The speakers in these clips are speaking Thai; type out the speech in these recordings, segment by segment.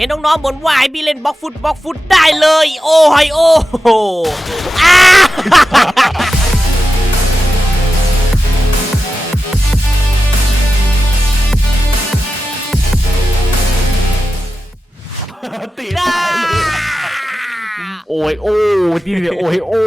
เห็นน้องๆบ่นว่าให้พี่เล่นบล็อกฟุตบล็อกฟุตได้เลย โอ้ยโอ้โหอ้าติด โอ้ยโอ้ที่เนี่ยโอ้ยโอ้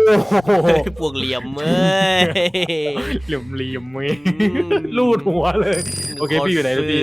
พวกเหลี่ยมเอ้ยเหลี่ยมเหลี่ยมๆเว้ยอืมลูดหัวเลย โอเคพี่อยู่ไหนแล้วพี่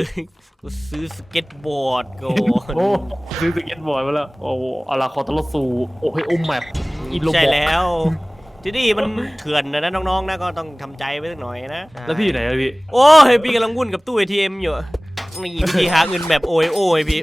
กูซื้อสเก็ตบอร์ดก่อนโอ้ซื้อสเก็ตบอร์ดมาแล้วโอ้อาราคอตลสูโอ้ยอุ้มแมปอินโลใช่บอกแล้วที่นี่มันเถื่อนนะนะน้องๆนะก็ต้องทำใจไว้สักหน่อยนะแล้วพี่อยู่ไหนแล้วพี่โอ้ยพี่กำลังวุ่นกับตู้ ATM อยู่ นี่วิธีหาเงินแบบโอยโอยพี่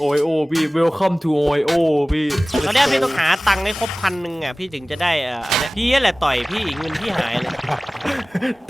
โอ้ยโอ้พี่ welcome to โอ้ยโอ้พี่ตอนเนี้ยพี่ต้องหาตังค์ให้ครบพันหนึ่งอะพี่ถึงจะได้เอ่ออันเนี้ยพี่นั่นแหละต่อยพี่เงินพี่หายเลย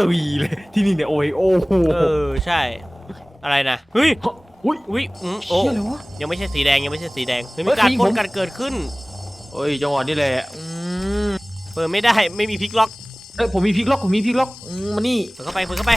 ตุยเลย ที่นี่เนี่ยโอ้ยโอ้เออใช่ อะไรนะเฮ้ยอุ้ยอุ้ยอืมโอ้เชี่ยอะไรวะ ยังไม่ใช่สีแดงยังไม่ใช่สีแดงเฮ้ยเฮ้มียการพี่ปล้นผม กันเกิดขึ้น เอ้ยจังหวะนี้แหละอืมเปิดไม่ได้ไม่มีพลิกล็อก เอ้ยผมมีพลิกล็อกผมมีพลิกล็อกอืมมานี่ เปิดเข้าไปเปิดเข้าไป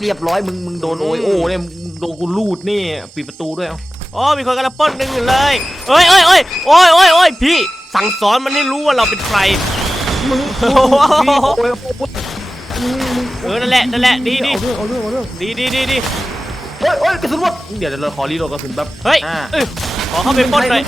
เรียบร้อยมึงมึงโดนอืมโอ้ยโอ้เนี่ยมึงโดนกูลูดนี่ปิดประตูด้วยเอาโอ้มีคนกำลังปล้นหนึ่งอยู่เลยเอ้ยเอ้ยเอ้ยโอ้ยโอ้ยโอ้ยพี่ สั่งสอนมันให้รู้ว่าเราเป็นใคร มึงโอ้โหพี่โอ้ยโอ้ยอืมเออ นั่นแหละ นั่นแหละ ดีดีเอาเรื่องเอาเรื่องเอาเรื่องดีดีดีดีโอ้ยโอ้ยกระสุนหมดเดี๋ยวเดี๋ยวเราขอรีโหลดกระสุนแป๊บเฮ้ยอ่าเอ้ยขอเข้าไปปล้นหน่อย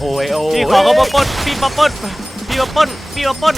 โอ้ยโอ้ยพี่ขอเขามาปล้นพี่มาปล้น พี่มาปล้นพี่มาปล้น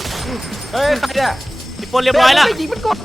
เอ้ยใครเนี่ยพี่ปล้นเรียบร้อยแล้วไม่ยิงมันก่อน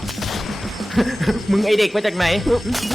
มึงไอเด็กมาจากไหน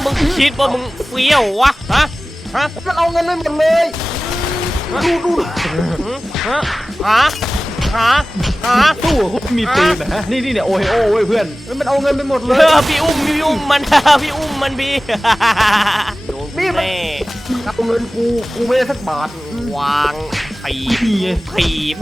มึงคิดว่ามึงเฟี้ยววะฮะฮะมันเอาเงินไปหมดเลย ดูดูหืมฮะหาหาหาตู้เขามีปืนนะฮะนี่นี่เนี่ยโอ้ยโอ้เว้ยเพื่อน มันเอาเงินไปหมดเลย เออพี่อุ้มพี่อุ้มมัน พี่อุ้มมันพี่ กูกูไม่ได้สักบาทวางถีนี่บไงถีบ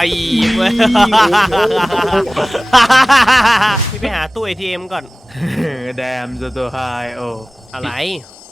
ถีบเว้ยโอ้โหพี่ไปหาตู้ ATM ก่อน แดมสตัวไฮโออะไร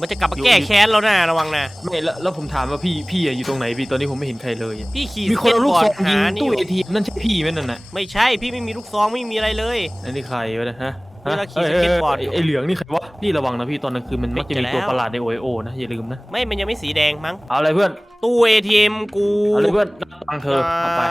มันจะกลับมาแก้แค้นแล้วนะระวังนะ ไม่แล้วแล้วผมถามว่าพี่พี่อะอยู่ตรงไหนพี่ตอนนี้ผมไม่เห็นใครเลยอะพี่ขี่มีคนเอาลูกซองสเตบยิงร์ดหานี่ตู้อยู่เอทีนั่นใช่พี่ไหมนั่นน่ะไม่ใช่พี่ไม่มีลูกซองไม่มีอะไรเลย อันนี้ใครวะเนะฮะ นี่เราขี่ฮะสเก็ตบอร์ดไไไอเหลืองนี่ใครวะพี่ระวังนะพี่ตอนกลางคืนมันมักจะมีเฮ้ยเจอแล้วตัวประหลาดในโอโอนะอย่าลืมนะ ไม่มันยังไม่สีแดงมั้ง เอาอะไรเพื่อน ตู้ ATM กูเอาอะไรเพื่อนตังค์เธอเอาไปา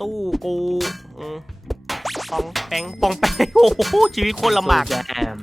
ตู้กูอืมปองแปงปองแปงโอ้โหชีวิตคนลำบาก แจม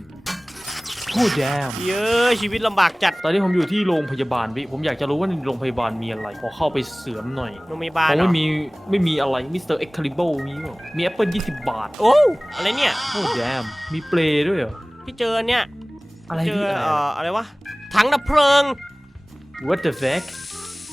พูดแจมเยอะชีวิตลำบากจัด ตอนนี้ผมอยู่ที่โรงพยาบาลพี่ผมอยากจะรู้ว่าในโรงพยาบาลมีอะไรขอเข้าไปเสริมหน่อยโรงพยาบาลผมเหรอไม่มีไม่มีอะไรมิสเตอร์เอ็กคาลิเบลมีเปล่ามีแอปเปิล20บาทโอ้อะไรเนี่ยพูดแจมมีเปลด้วยเหรอพี่เจอเนี่ยอะไรเจอพี่อะไรเอ่ออะไรวะถังดับเพลิง What the fuck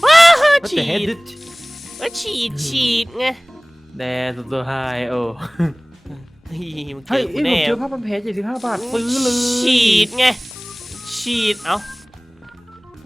ว้า What ฉี the heck ด did เอ้ยฉีดฉีดไง แดสตัวไฮโอ เฮ้ยมึงเจเฮ้ยอกูผมแน่เจอผ้าพันแผล75บาทซื้อเลยฉีดไง ฉีด เอ้า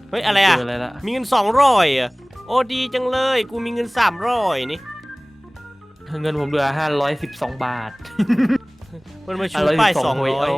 เฮ้ย อะไรอะ เจออะไรละมีเงินสองร้อยอะ โอ้ดีจังเลย กูมีเงินสามร้อยนี่ เงินผมเหลือ512บาทมันมาชูป้ายสองร้อย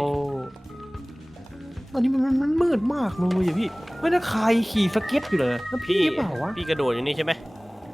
ตอนนี้มันมันมันมืดมากเลยอะพี่ไม่น่าใครขี่สเก็ตอยู่เลยนั่นพี่เปล่าวะพี่กระโดดอยู่นี่ใช่ไหม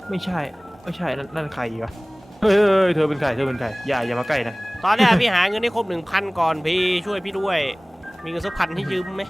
ไม่ใช่ไม่ใช่นั่นนั่นใครวะเฮ้ยเฮ้ยเฮ้ยเธอเป็นใครเธอเป็นใครอย่าอย่ามาใกล้นะ ตอนเนี้ย พี่หาเงินให้ครบหนึ่งพันก่อนพี่ช่วยพี่ด้วย มีเงินสักพันให้ยืมไหม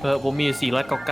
เออผมมี 499โ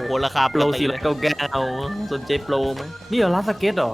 อ้โหราคาโปรติเลย 499สนใจโปรไหมนี่เหรอร้านสเก็ตเหรอ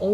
โอ้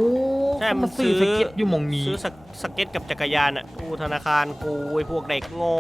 ใช่เขามัมานซื้ซื้ออสเก็ตอยู่หมองนี้ ซื้อสกสเก็ตกับจักรยานอะกูธนาคารกูไอ้พวกเด็กโง่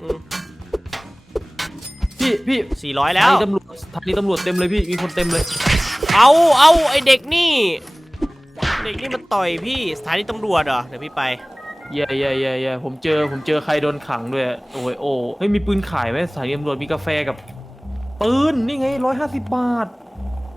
อืมพี่พี่สี่ร้อยสแล้วถานีตำรวจสถานีตำรวจเต็มเลยพี่ มีคนเต็มเลย เอาเอาไอ้เด็กนี่ เด็กนี่มันต่อยพี่สถานีตำรวจเหรอเดี๋ยวพี่ไปเย่เย่เย่เย่ผมเจอผมเจอใครโดนขังด้วย โอ้ยโอ้เฮ้ยมีปืนขายไหมสถานีตำรวจมีกาแฟกับ ปืนนี่ไงร้อยห้าสิบบาท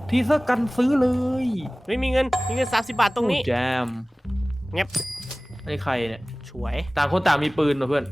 ทีเซอร์กันซื้อเลยไม่มีเงินมีเงินสามสิบบาทตรงนี้โอ้แจมเงียบไอ้ใครเนี่ยช่วย ต่างคนต่างมีปืนนะเพื่อน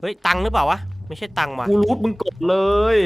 เฮ้ยตังค์หรือเปล่าวะไม่ใช่ตังค์ว่ะกูรูดมึงกดเลย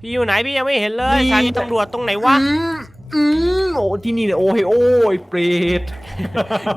พี่อยู่ไหนพี่ยังไม่เห็นเลยนี่สถานีตำรวจตรงไหนวะ อืมอืมโอ้ที่นี่เนี่ยโอ้ยโอ้ยเปรต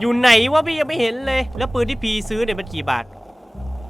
อยู่ไหนวะพี่ยังไม่เห็นเลย แล้วปืนที่พี่ซื้อเนี่ยมันกี่บาท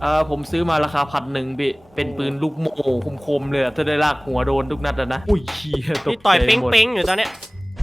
เออผมซื้อมาราคาพันหนึ่งพี่เป็นปืนลูกโม่คมๆเลยอะถ้าได้ลากหัวโดนทุกนัดอะนะอุ้ยเชี่ยตกพี่ต่อยใจเป้งหมด เป้งๆอยู่ตอนเนี้ย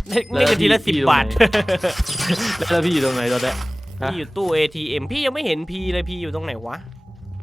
ได้แล้วได้เงินทีละพี่สิบอยู่ตรงบาทไหนแล้วพี่อยู่ตรงไหนตอนเนี้ย ฮะ พี่อยู่ตู้ ATM พี่ยังไม่เห็นพีเลยพี่อยู่ตรงไหนวะ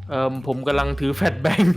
เออผมกำลังถือแฟลชแบงค์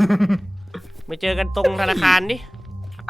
ไปเจอกันตรงธนาคารดิ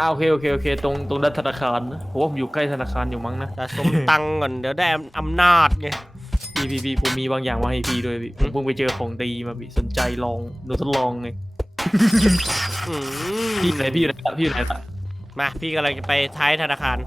อ่าโอเคโอเคโอเค ตรงตรงด้านธนาคารนะผมว่าผมอยู่ใกล้ธนาคารอยู่มั้งนะ จะสมตังค์ก่อนเดี๋ยวได้อำนาจไง พี่พี่พี่ผมมีบางอย่างมาให้พี่ด้วยพี่ผมเพิ่งไปเจอของดีมาพี่สนใจลองหนูทดลองไงอืมพี่อยู่ไหนพี่อยู่ไหนล่ะพี่อยู่ไหนล่ะมาพี่กำลังจะไปท้ายธนาคาร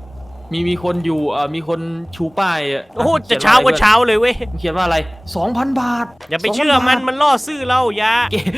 มีมีคนอยู่อ่ามีคนชูป้ายอะโอ้โหขีจะยนว่เช้าก็อะไรเช้าเลยเว้ยเขียนว่าอะไรสองพันบาทอย่าไปเชื่อมันมันล่อซื้อเราอยาเกย์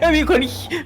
เอ้ยมีคน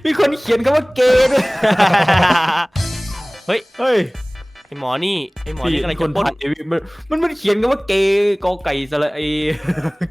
มีคนเขียนคำว่าเกย์ด้วย เฮ้ยเฮ้ยไอหมอนี่ไอหมอพี่นี่กำลังคจะนปล้นไทยพี่มันมันมันเขียนคำว่าเกย์กอไก่สระไอ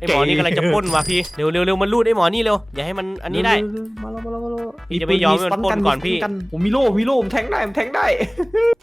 ไอหมอนี่กำลังจะปล้นว่ะพี่เร็วเร็วเร็วมันรูดไอหมอนี่เร็วอย่าให้มันอันนี้ได้มาแล้วมาแล้วมาแล้วพี่จะไม่ยอมให้มันปล้นก่อนพี่ผมมีโล่มีโล่ผมแทงได้ผมแทงได้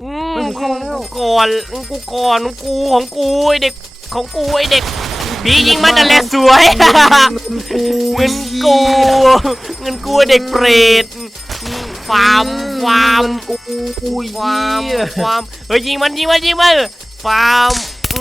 อืเฮ้ยผมเข้ามาแล้วก่อนกูก่อนกูของกูไอเด็กของกูไอเด็กพี่ยิงมันนั่นแหละสวยเงินกูเงินกูไอ้เด็กเปรต ฟาร์มฟาร์มกูกูฟาร์มฟาร์มเฮ้ยยิงมันยิงมันยิงมันฟาร์ม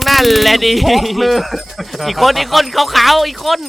นั่นแหละดิอีกคนอีกคนขาวๆอีกคน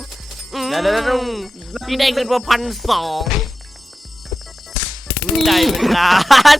อืมพี่ได้เงินมาพันสองได้เวลา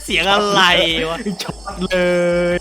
เสียงอะไรวะช็อตเลย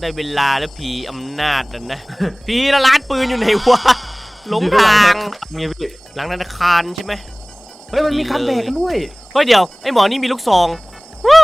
ได้เวลาแล้วผีอำนาจนั่นนะพี่แล้วร้านปืนอยู่ไหนวะหลงทางมีพี่หลังธนาคารใช่ไหม เฮ้ยมันมีคันแบกกันด้วย เฮ้ยเดี๋ยวไอ้หมอนี่มีลูกซองฮู้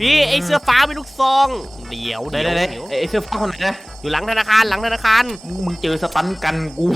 พี่ไอ้เสื้อฟ้ามีลูกซอง เดี๋ยวไหนเดี๋ยวไหนเดี๋ยวไอ้เสื้อฟ้าคนไหนนะ อยู่หลังธนาคารหลังธนาคาร มึงเจอสตันกันกู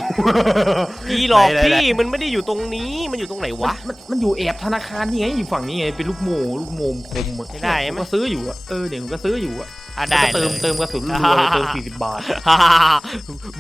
พี่หลอกไหนไหนพี่มันไม่ได้อยู่ตรงนี้มันอยู่ตรงไหนวะ มันมันอยู่แอบธนาคารนี่ไงอยู่ฝั่งนี้ไงเป็นลูกโม่ลูกโมมคมอะไม่ได้ไหม ผมก็ซื้ออยู่อะเออเดี๋ยวผมก็ซื้ออยู่อะอะได้แล้วก็เติมเลย เติมกระสุนรัวๆเลยเติม40บาทฮ่าฮ่าฮ่า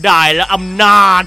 ได้แล้วอำนาจ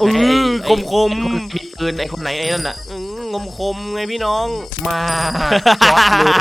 เออคมคมมี ปืนไอ้คนไหนไอ้นั่นน่ะ อืมงมคมไงพี่น้องมาช็อตเลย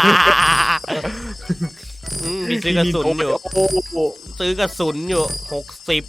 อืมพี่ซื้อกระสุนอยู่ โอ้โหซื้อกระสุนอยู่หกสิบ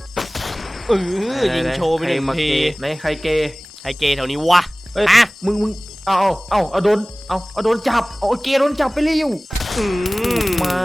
เออยิงโชว์ไปหนึ่งใครมาทีเกย์ไหนใครเกย์ไอเกย์แถวนี้วะเอ้ยอะมึงมึงเอาเอาเอาเอาโดนเอาเอาโดนจับเอาเกย์โดนจับไปเร็ว อืมมา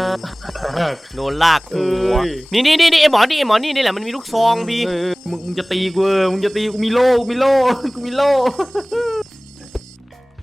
โดนลากหัวเอ้ยนี่นี่นี่นี่ไอหมอนี่ไอหมอนี่นี่แหละมันมีลูกซองพี่เออมึงมึงจะตีกูเออมึงจะตีกูมีโล่กูมีโล่กูมีโล่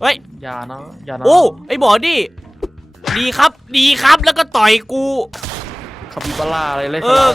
เฮ้ยอย่านะอย่านะโอ้ไอหมอนี่ดีครับ ดีครับแล้วก็ต่อยกูคาปิบาร่าอะไรเลยเออ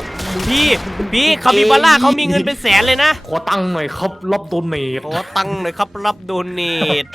พี่พี่คาบิบาร่าเขามีเงินเป็นแสนเลยนะขอตังค์หน่อยครับรับโดนเนทขอตังค์หน่อยครับรับโดเนท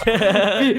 พี่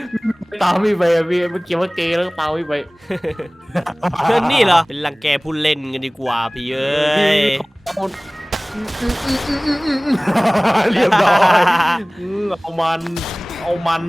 ตามพี่ไปอะพี่เมื่อกี้ว่าเกย์แล้วก็ตามพี่ไปเพื่อนนี่เหรอเป็นรังแกผู้เล่นกันดีกว่าพี่เอ้ยเรียบร้อยอืมเอามันเอามัน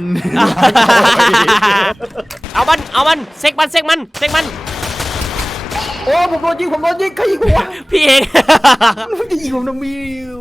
เอามัน เอามัน เซ็กมัน เซ็กมัน เซ็กมันโอ้ผมโดนยิงผมโดนยิงใครยิงผมวะพี่เอง มันจะยิงผมนะมิว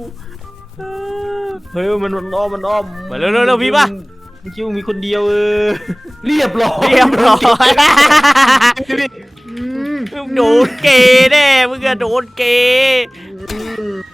เฮ้ยมันมันอ้อมมันอ้อมมาเร็วเร็วเร็วพี่ป่ะมันคิดว่ามีคนเดียวเออเรียบร้อยเรียบร้อยอืมโดนเกย์แน่มึงอะโดนเกย์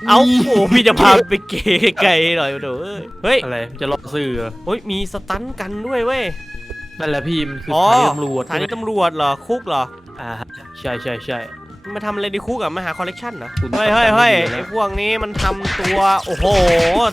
เอาโอ้พี่จะพาไปเกย์ไกลๆหน่อยเดี๋ยวเอ้ยเฮ้ยอะไรมันจะล่อซื้อเหรอเฮ้ยมีสตันกันด้วยเว้ยนั่นแหละพี่มันคืออ๋อสถานีตำรวจสถานีตำรวจเหรอคุกเหรอ อ่าฮะใช่ใช่ใช่มาทำอะไรในคุกอะมาหาคอลเลกชันเหรอคุณเฮ้ยเฮ้ยเฮ้ยจำได้อยู่แล้วไอ้พวกนี้มันทำตัว โอ้โห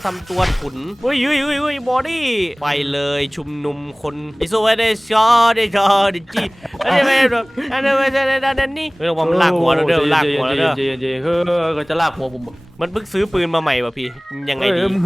ทำตัวถุนเฮ้ยเฮ้ยเฮ้ยเฮ้ยบอดี้ไปเลยชุมนุมคนไอโซเวเดชอเดชอเดจีอันนี้ไม่ได้อันนี้ไม่ได้อันนี้เฮ้ยระวังมันลากหัวเราเด้อลากหัวเราเด้อเจเจเจเฮ้ยก็จะลากหัวผมบอกมันเพิ่งซื้อปืนมาใหม่ว่ะพี่ยังไงดีเออมึง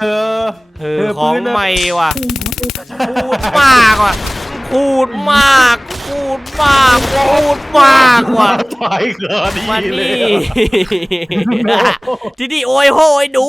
เออเออเออของปืนอะใหม่ว่ะพูดมากว่ะพูดมาก พูดมากพูดมากว่ะตายเกินมานี่ที่นี่โอ้ยโหยดู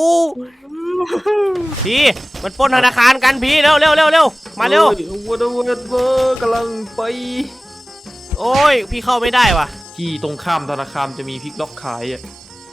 พี่มันปล้นธนาคารกันพี่เร็วเร็วเร็วเร็วมาเร็ววันวันเวอร์กำลังไปโอ้ยพี่เข้าไม่ได้ว่ะที่ตรงข้ามธนาคารจะมีพลิกล็อกขายอะ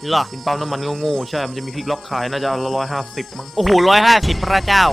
เหรอเป็นปั๊มน้ำมันโง่ๆใช่ มันจะมีพลิกล็อกขายน่าจะร้อยห้าสิบมั้งโอ้โหร้อยห้าสิบพระเจ้า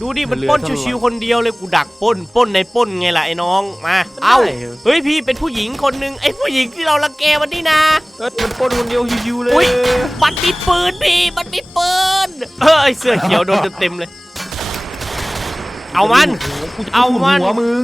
ดูดิมันปล้นเหลือเท่าไหร่ชิวๆคนเดียวเลยกูดักปล้นปล้นในปล้นไงล่ะไอ้น้องมาเอ้าได้หรเฮ้ยพี่เป็นผู้หญิงคนหนึ่งไอ้ผู้หญิงที่เรารังแกมันนี่นะเอ้ยมันปล้นคนเดียวชิวๆเลยอุ๊ยมันมีปืนพี่มันมีปืนเฮ้ยเสื้อเขียวโดนเต็มๆเลย เอามันกูจะเอามันหัวมึง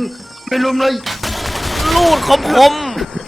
ไปรุมเลยลูดคมคม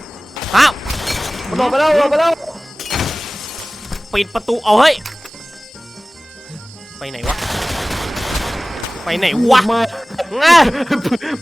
ๆอ้าวมันออกไปแล้วออกไปแล้วปิดประตูเอาเฮ้ยไปไหนวะ ไปไหนวะมาหอะ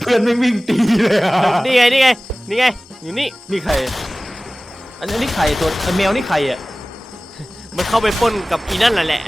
เพื่อนไม่งวิ่งตีเลยอะนี่ไงนี่ไงนี่ไงอยู่นี่นี่ใคร อันนี้ใครตัวไอ้แมวนี่ใครอะมันเข้าไปปล้นกับอีนั่นแหละแหละ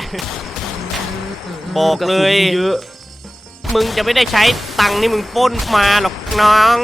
บอกเลย กระสุนเยอะมึงจะไม่ได้ใช้ตังค์นี่มึงปล้นมาหรอกน้อง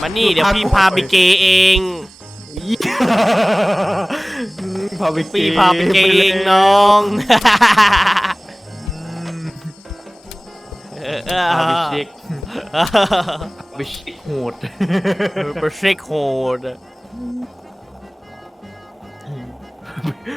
มานี่เดี๋ยวพี่พาไปเกย์เองพาไปเกพี่ย์พาไปเกย์เองน้อง เอาไปเช็คไปเช็คโหดไปเช็คโหด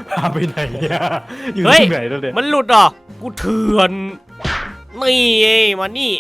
พาไปไหนเนี่ยอยู่ที่ไหนแล้วเนี่ยมันหลุดเหรอกูเถื่อนนี่ไงมานี่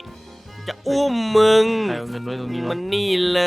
จะอุ้มมึงเอาเงินไว้ตรงนี้มันนี่เล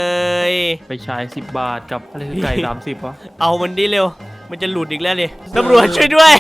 ย ไปใช้สิบบาทกับอะไรคือไก่สามสิบวะเอามันดิเร็ว มันจะหลุดอีกแล้วเลยตำรวจช่วยด้วย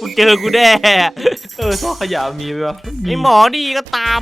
มึงเจอกูแน่เออซอกขยะมีไหมวะไอหมอดีก็ตาม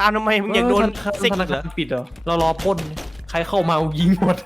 ตามทำไมมึงอยากโดนเซ็เซ็กกธนาเหรคาอรปิดเหรอเรารอปล้นใครเข้ามายิงหมด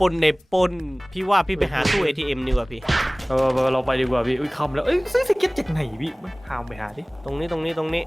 ปนในปนพี่ว่าพี่ไปหาตู้ ATM ดีกว่าพี่เออเราไปดีกว่าพี่อุ้ยคำแล้วเอ้ยซื้อสเก็ตจากไหนพี่มาหาไปหาดิตรงนี้ตรงนี้ตรงนี้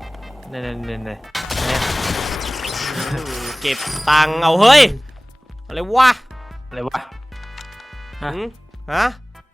ไหนไหนไหนไหนอืมเก็บตังค์เอาเฮ้ยอะไรวะอะไรวะ ฮะ หืมฮะ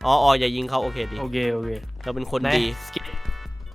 อ๋ออ๋ออย่ายิงเขาโอเคดีโอเคโอเคเราเป็นคนไหนดีสเก็ต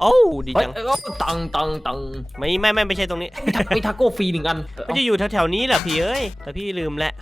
โอ้ดีเฮ้ยจังเอ้ยตังตังตังไม่ไม่ไม่ไม่ใช่ตรงนี้มีทักมีทาโก้ฟรีหนึ่งอันก็จะอยู่แถวๆนี้แหละพี่เอ้ยแต่พี่ลืมแล้ว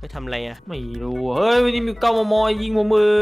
ไปทำอะไรอะไม่รู้เฮ้ยวันนี้มีเก้ามมอยิงหัวมือ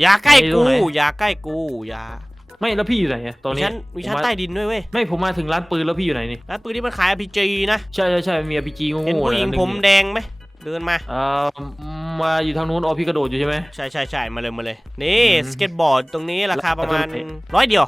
อย่าใกล้ไอ้ตรกูงไหน อย่าใกล้กูอย่าไม่แล้วพี่อยู่ไหนอะตอนมีนี้ชั้นมีชั้นผาใต้ดินด้วยเว้ยไม่ผมมาถึงร้านปืนแล้วพี่อยู่ไหนนี่ร้านปืนที่มันขาย RPG นะ ใช่ใช่ใช่มีอ p จีโง่เห็นๆผู้หญิงนะผมแดงไหม เดินมา เอ่อมาอยู่ทางนู้นอ๋อพี่กระโดดอยู่ใช่ไหม ใช่ใช่ใช่มาเลยมาเลย นี่อืมสเก็ตบอร์ดตรงนี้ราคาประมาณแล้วตัวไหนร้อยเดียว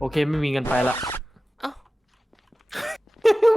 โอเคไม่มีเงินไปละเอ้า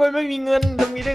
มันไม่มีเงินจะมีได้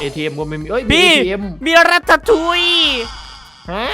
เอทีเอ็มก็ไม่มีเอ้ยมีพี่ ATM มีรัตทุย ฮะ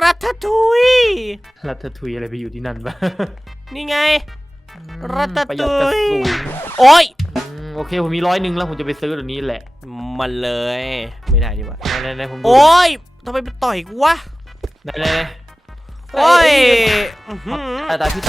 รัตทุย รัตทุยอะไรไปอยู่ที่นั่นปะนี่ไง รัตประหยัดทุกระย สุนโอ้ยอืม โอเคผมมีร้อยหนึ่งแล้วผมจะไปซื้อตัวนี้แหละมันเลย ไม่ได้ดีกว่าไหนไหนๆผมดูโอ้ยทำไมไปต่อยกูวะไหนไหนไหนโอ้ยเอ้อื้อหือตายตายพี่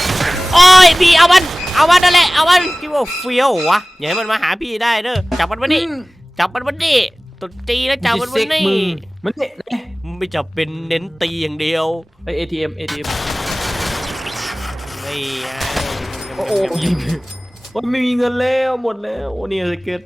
โอ้ยพี่เอามันเอามันนั่นแหละเอามันพี่ว่าเฟี้ยววะอย่าให้มันมาหาพี่ได้เด้อจับมันมาดิจับมันมาดิตุดจีแล้วจับมันมาเซ็กนี่มึงมันเนี่ยเนี่ยไม่จะเป็นเน้นตีอย่างเดียวไอเอทีเอ็มเอทีเอ็มนี่ไงโอ้โหยิง โอ้ยไม่มีเงินแล้วหมดแล้วโอ้เนี่ยสเก็ต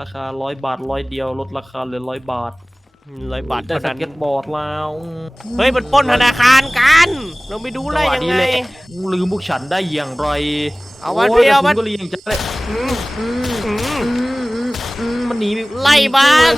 ราคาร้อยบาทร้อยเดียวลดราคาเหลือร้อยบาทร้อยบาทได้เท่าสนั้น เก็ตบอร์ดแล้วเฮ้ยมันปล้นธนาคารกัน เราไปดูได้ยังจัหวะนี้ไงแหละลืมพวกฉันได้อย่างไรเอามันโยพี่เอามันกระสุก็เรียงจะเลยอืมอืมอืมอืมอืมอืมมันหนีปไล่บ้าน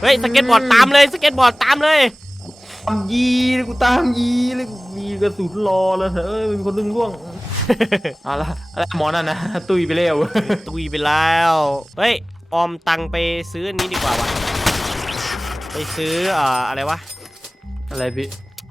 เฮ้ยสเก็ตบอร์ดตามเลยสเก็ตบอร์ดตามเลย ตามยีเลยกูตามยีเลยกูมีกระสุนรอแล้วเอ้ยมีคนนึงร่วง เอาละอะไรหมอนั่นนะ ตุยไปแล้วตุยไปแล้ว เฮ้ย ออมตังไปซื้ออันนี้ดีกว่าวะ ไปซื้อเอ่ออะไรวะ อะไรพี่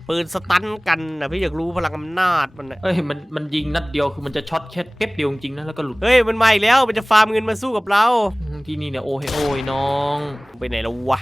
ปืนสตันกันนะพี่อยากรู้พลังอำนาจมันนะเอ้ยมันมันยิงนัดเดียวคือมันจะช็อตแค่เก็บเดียวจริงๆนะแล้วก็หลุดเฮ้ย มันมาอีกแล้ว มันจะฟาร์มเงินมาสู้กับเราอืมที่นี่เนี่ยโอ้ยโอ้ยน้อง ไปไหนแล้ววะ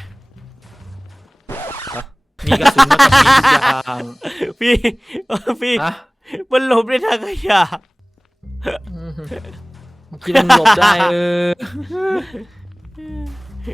มีกระสุนแล้วก็มีทุกอย่างพี่เออพี่อะ มันหลบในทางขยะอืมคิดว่ามึงหลบได้เออ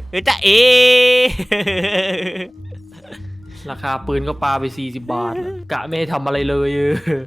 เออจะเอ ราคาปืนก็ปาไป 40 บาท กะไม่ให้ทำอะไรเลยเออ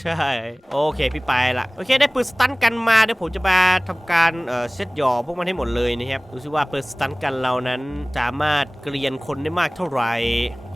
ใช่ โอเค พี่ไปละโอเค ได้ปืนสตันกันมาเดี๋ยวผมจะมาทำการเอ่อเซตหยอพวกมันให้หมดเลยนะครับ ดูซิว่าปืนสตันกันเรานั้นสามารถเกรียนคนได้มากเท่าไหร่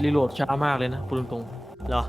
รีโหลดช้ามากเลยนะพูดตรงเหรอ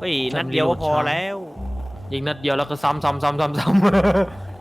เฮ้ยนัดเดียวก็พอแล้วๆยิงนัดเดียวแล้วก็ซ้ำซ้ำซ้ำซ้ำซ้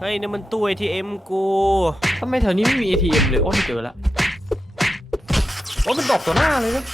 เฮ้ยนี่มันตู้ ATM กูำทำไมแถวนี้ไม่มี ATM เลยโอ้ยเจอละโอ้ยมันดอกต่อหน้าเลยนะ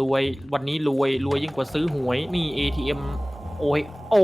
รวยวันนี้รวยรวยยิ่งกว่าซื้อหวยนี่ ATM โอ้ยโอ้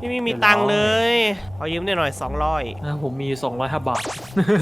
พี่ไม่มีตังค์เลยเอายืมได้หน่อย200นะผมมี 205 บาท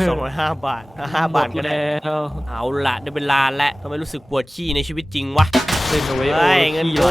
205 บาท5บาทหมก็ดได้แล้วเอาละได้เวลาแล้วทำไมรู้สึกปวดขี้ในชีวิตจริงวะ เล่นเอาไว้เฮ้โอ้ยยเงินขี้โดไหล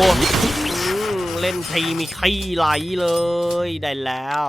อืมเล่นทีมีขี้ไหลเลยได้แล้ว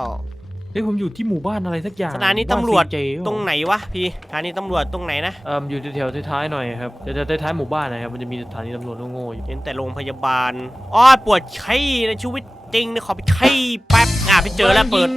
เฮ้ยผมอยู่ที่หมู่บ้านอะไรสักอย่างสถานีตำรวจบ้าน CJ ตรงไหนวะพี่สถานีตำรวจตรงไหนนะเอ่ออยู่แถวๆท้ายๆหน่อยครับแถวๆท้ายๆหมู่บ้านนะครับมันจะมีสถานีตำรวจโง่ๆอยู่เห็นแต่โรงพยาบาลอ้อปวดขี้ในชีวิตจริงเนี่ยขอไปขี้แป๊บอะพี่เจอแล้วเปิด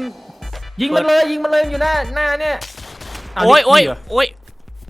ยิงมันเลยยิงมันเลยอยู่หน้าหน้าเนี่ยาวโอ้ยโอ้ยนี่เหรโอ้ย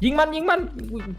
ยิงมันยิงมัน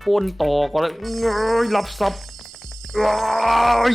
ปนต่อก่อนเลยเอ้ยรับซับ เอ้ย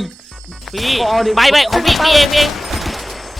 พี่อ๋อดิใบใบของพี่พี่เองพี่เอง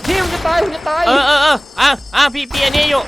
พี่มันจะตายมันจะตายเออเออเอออะอะพี่พี่อันนี้อยู่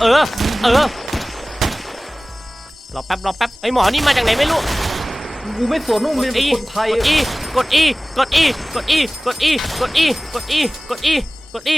เออ เออรอแป๊บรอแป๊บไอหมอนี่มาจากไหนไม่รู้ กูไม่สนว่ามึงเป็นอีคนไทย กดอีกดอีกดอีกดอีกดอีกดอีกดอีกดอีกดอี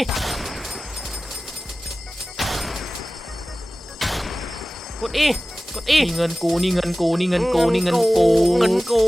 กดอี กดอีนี่เงินกูนี่เงินกูนี่เงินกูนี่เงินกูเงินกู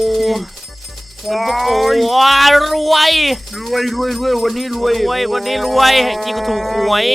เงินพวกกูโอ้ยว้ารวยรวยรวยรวยวันนี้รวยรวยวันนี้รวยจริงก็ถูกหวย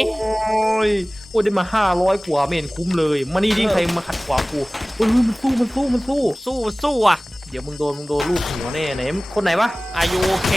โอ้ยโอ้ยได้มาห้าร้อยกว่าไม่เห็นคุ้มเลยมานี่ดิใครมาขัดขวางกูโอ้ยมันสู้มันสู้มันสู้สู้สู้อะเดี๋ยวมึงโดนมึงโดนลูกหัวแน่ไหนมึงคนไหนวะอายุเค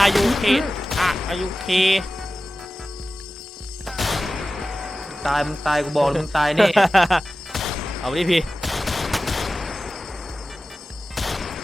อายุเคอะอายุเคตายมึงตายกูบอกเลยมึงตายแน่ เอาไปดิพี่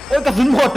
เอ้ยกระสุนหมด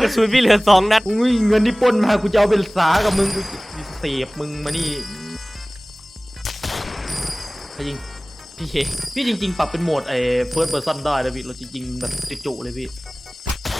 กระสุนพี่เหลือสองนัดอุ้ยเงินที่ปล้นมากูจะเอาเป็นสากับมึงกูจะเสียบมึงมานี่จริงพี่พี่จริง ๆ ปรับเป็นโหมดไอ้ first person ได้นะพี่เราจริงๆแบบจุๆเลยพี่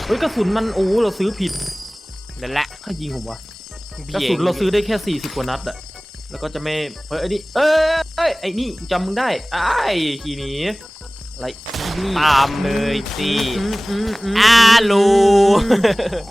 เฮ้ยกระสุนมันโอ้เราซื้อผิดนั่นแหละใครยิงผมวะพี่กระสุนเราซื้อได้แค่40กว่านัดอะแล้วก็จะไม่เฮ้ยไอ้นี่เอ้ยเอ้ ยไอ้นี่กูจำมึงได้ไอ้ายขี่หนีอะไรนี่ตามเลยสิอืมอืมอืมอาลู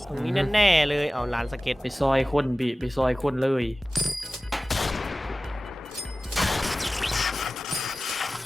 อืมนี่แน่ๆเลยเอาลานสเก็ตไปซอยคนพี่ไปซอยคนเลย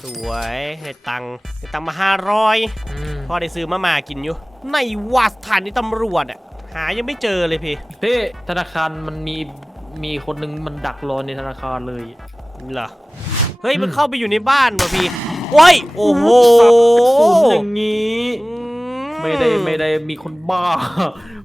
สวยให้ตังค์ให้ตังค์มาห้าร้อยอืมพ่อได้ซื้อมามากินอยู่ ในวัดสถานีตำรวจอะหายังไม่เจอเลยพี่เพ่ธนาคารมันมีมีคนหนึ่งมันดักรอในธนาคารเลย เหรอ เฮ้ยมันเข้าไปอยู่ในบ้านว่ะพี่โอ้ยโอ้โหกระสุนอย่างนี้อืไม่ได้ไม่ได้มีคนบ้า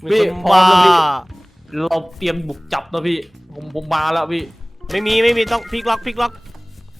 มีพี่คนพร้อบ้ามแล้วพี่เราเตรียมบุกจับแล้วพี่ ผมผมมาแล้วพี่ ไม่มีไม่มีต้องพลิกล็อกพลิกล็อก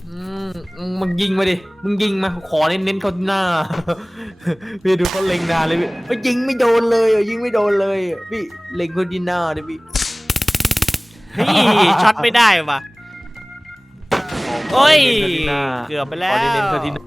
อืมมึงยิงมาดิ มึงยิงมา ขอเน้นๆเขาหน้า พี่ดูเขาเล็งหน้าเลยพี่เฮ้ยยิงไม่โดนเลยอะยิงไม่โดนเลยอะพี่เล็งเขาที่หน้าดิพี่เฮ้ยช็อตไม่ได้ว่ะ โอ้ยขเน้นๆเขาที่หน้าเกือบไปแล้ขวอเน้นๆเขาที่หน้า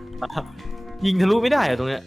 ยิงทะลุไม่ได้เหรอะตรงเนี้ย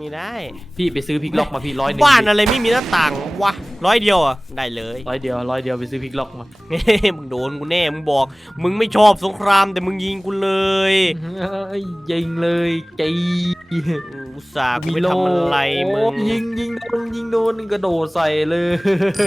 มีได้ พี่ไปซื้อพลิกล็อกมาพี่ร้อยหนึ่งบ้านอะไรไม่มีหน้าต่างวะร้อยเดียวอะ ได้เลย ร้อยเดียวร้อยเดียวไปซื้อพลิกล็อกมาเฮ้มึงโดนกูแน่ มึงบอก มึงไม่ชอบสงครามแต่มึงยิงกูเลย เอ้ยยิงเลยจีอุ ตส่าห์กูไม่ทำอะไรมึงโอ้ยิงยิงโดนยิงโดนกระโดดใส่เล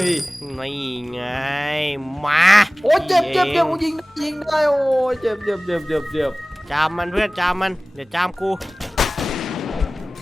ยนี่ไงมาโอ้ยเจ็บเจ็บเจ็บกูยิงยิงได้โอ้ยเจ็บเจ็บเจ็บเจ็บเจ็บจามมันเพื่อนจามมันเดี๋ยวจามกู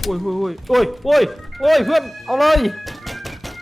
โอ้ยโอ้ยโอ้ยโอ้ยโอ้ยเพื่อนเอาเลย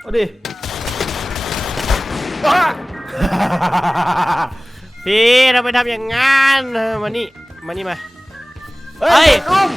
เอาดิอ้าพี่เราไปทำอย่างงั้นเออมานี่มานี่มาเฮ้เฮ้ยยอุ้ม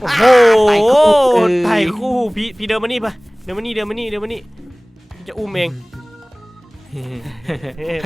โอ้โหถ่ายคู่เออถ่ายคู่พี่พี่เดินมานี่ปะเดินมานี่เดินมานี่เดินมานี่พี่จะอุ้มเอง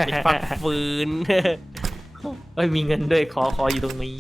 ไปฟักฟืนเอ้ยมีเงินด้วยขอขออยู่ตรงนี้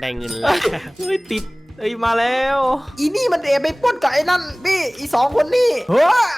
ได้เงินแล้ว เฮ้ยติดเอ้ยมาแล้วอีนี่มันเอะไปปล้นกับไอ้นั่นพี่อีสองคนนี่เฮ้ย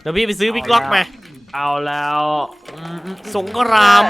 เดี๋ยวพี่ไปซื้อพิกล็อกมาเอาแล้วอืมอืมสงคราม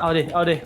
เอาดิเอาดิ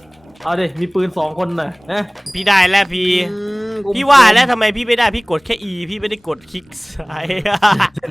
เอาดิมีปืนสองคนน่ะนะพี่ได้แล้วพี่อืม พี่ว่าแล้วทำไมพี่ไม่ได้พี่กดแค่ E พี่ไม่ได้กดคลิกซ้าย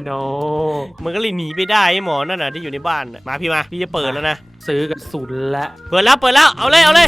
โนมันก็เลยหนีไปได้ไอ้หมอนั่นน่ะที่อยู่ในบ้านน่ะมาพี่มาพี่จะเปิดแล้วนะซื้อกระสุนและเปิดแล้วเปิดแล้วเอาเลยเอาเลย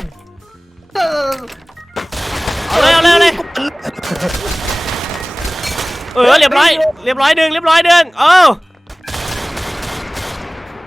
เอาเลยเอาเลยเอาเลยเออเรียบร้อยเรียบร้อยดึงเรียบร้อยดึงเออ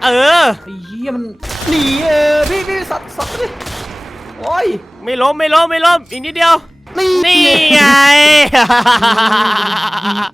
เออ ไอ้เหี้ยมันหนีเออพี่พี่สัตว์สัตว์ดิโอ้ยไม่ล้มไม่ล้มไม่ล้มอีกนิดเดียว นี่นี่ไง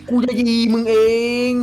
กูจะยีมึงเอง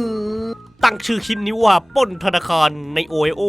ตั้งชื่อคลิปนี้ว่าปล้นธนาคารในโอโอ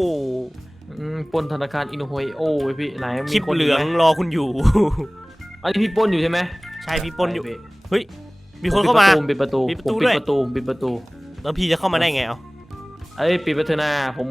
อืมปล้นธนาคารอินโฮยโอ้ยพี่ไหนมีคลิปคนเหลืองไหมรอคุณอยู่ อันนี้พี่ปล้นอยู่ใช่ไหมใช่พี่ปล้นอยู่ไปพี่เฮ้ย มีคนเข้ามา ผมปิดประตูปิดประตูผมปิด้ดวยประตูปิดประตู แล้วพี่จะเข้ามาได้ไงเอาเอ้ยปิดประตูหน้าผม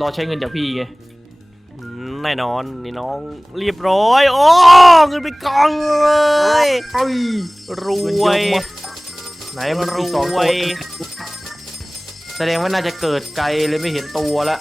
รอใช้เงินจากพี่ไงอืม แน่นอนนี่น้องเรียบร้อย โอ้เงินไปกองเลยเอ้ยรเงินวเยยอะมากไหนมันมีสองรตัววย แสดงว่าน่าจะเกิดไกลเลยไม่เห็นตัวละ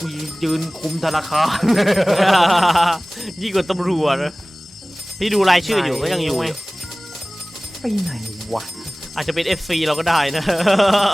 กูยืนคุมธนาคารยิ่งกว่าตำรวจนะพี่ดูรายชื่ออยู่ก็ยังอยู่ไหนไปไหนวะ อาจจะเป็น FC เราก็ได้นะ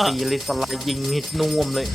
ตีเลยสไลด์ยิงนิดน่วมเลย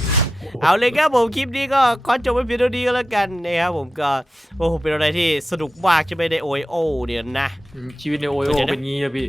เอาเลยครับผมคลิปนี้ก็ขอจบไว้เพียงเท่านี้ก็แล้วกันนะครับผมก็โอ้โหเป็นอะไรที่สนุกมากจะไม่ได้โอยโอเดี๋ยวนะอืมชีวิตในโอโอเดี๋ยวนะ เป็นงี้อะพี่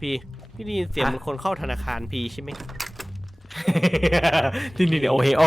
พี่พี่ได้ยินเสียงฮะเหมือนคนเข้าธนาคารพี่ใช่ไหมที่นี่เนี่ยโอโอ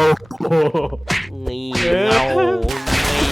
นี่เออเงานี่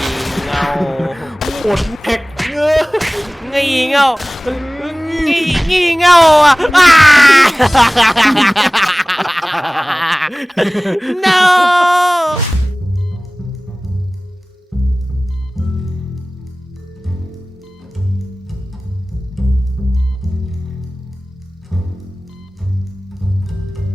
เงาหมดแพ็กเงื้องี่เงา งี่งี่เงาอะอ้า no